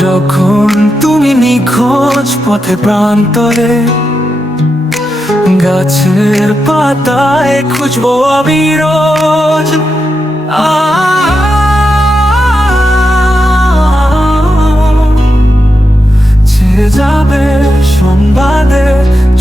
যখন তুমি নিখোঁজ পথে প্রান্তরে গাছের পাতায় খুঁজবো আমি রোজ। আ যাবে সংবাদে,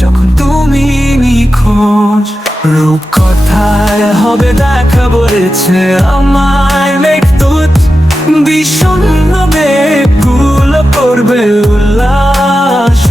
যখন তুমি নিখোঁজ রূপ কথায় হবে দেখা বলেছে আমায় মেঘদূত। বিষণ্ণ মেঘগুলো করবে উল্লাস।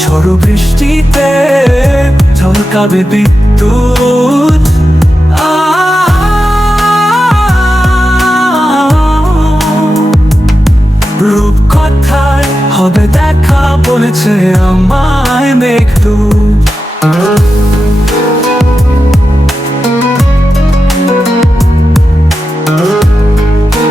ঝড় বৃষ্টিতে ঝলকাবে বিদ্যুৎ। রূপ হবে দেখা বলেছে আমায় মেঘদূত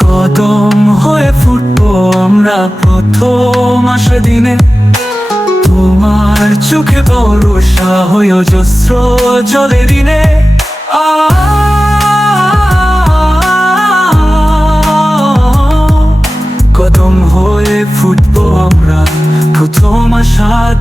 কদম হয়ে ফুটবো আমরা প্রথম আসা দিনে। তোমার চোখে বরসা হয়ে অজস্র জলে দিনে। আ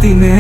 দিনে।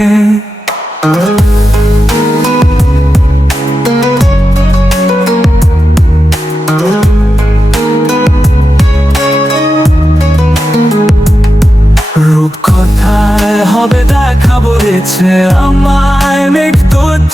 হবে দেখা বলেছে আমায় মেঘদূত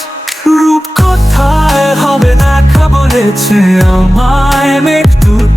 রূপ কথায় হবে দেখা বলেছে আমায় মেঘদূত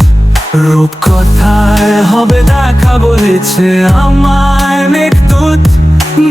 রূপ কথায় হবে দেখা বলেছে আমায়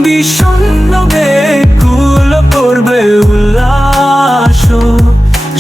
বিষণ্ণ মেঘগুলো করবে উল্লাস।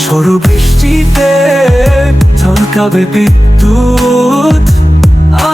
সরু বৃষ্টিতে ঝলকাবে বিদ্যুৎ। আ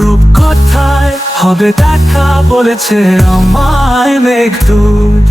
রূপ কথায় হবে দেখা, বলেছে আমায় মেঘদূত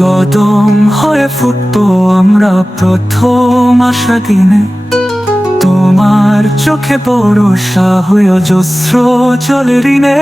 কদম হয়ে ফুটবো আমরা প্রথম আসা দিনে। তোমার চোখে বড়সা হয়ে অজস্র জলের ঋণে।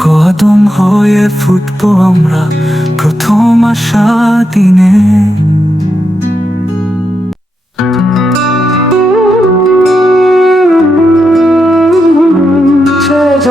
কদম হয়ে ফুটবো আমরা প্রথম আসা দিনে।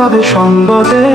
যাবে সংবাদে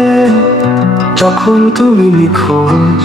যখন তুমি নিখোঁজ?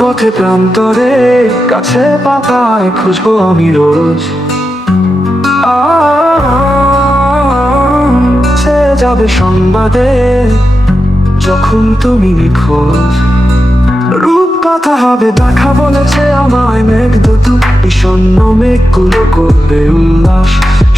পথে প্রান্তরে কাছে পাতায় খুঁজবো আমি রোজ। সে যাবে সংবাদে যখন তুমি নিখোঁজ। রূপ কথা হবে দেখা বলেছে আমায় মেঘদূত বিষণ্ণ মেঘগুলো করবে উল্লাস।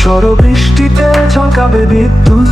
ঝড় বৃষ্টিতে ঝলকাবে বিদ্যুৎ।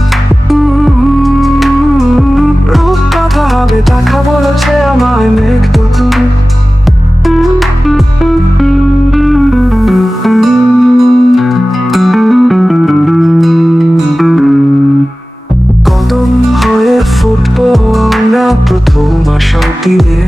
দিনে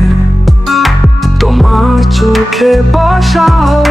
তোমার চোখে বসাও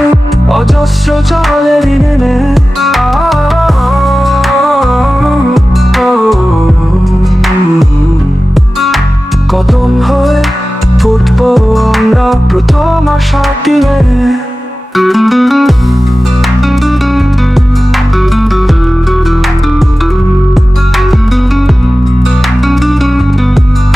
অজস্র জলের ঋণে। কদম হয়ে ফুটবো আমরা প্রথম আশা দিনে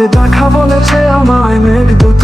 কথা দেখা বলেছে আমায় মেঘ মেঘদূত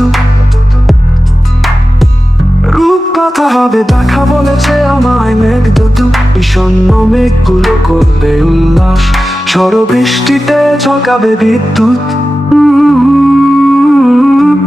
রূপ কথা হবে, দেখা বলেছে আমায় মেঘদূত বিষণ্ণ মেঘগুলো করবে উল্লাস ঝড় বৃষ্টিতে ঝলকাবে বিদ্যুৎ।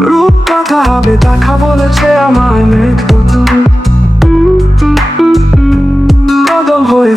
রূপ কথা হবে, দেখা বলেছে আমায় মেঘদূত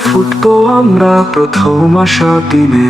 ফুটবো আমরা প্রথম আশা দিনে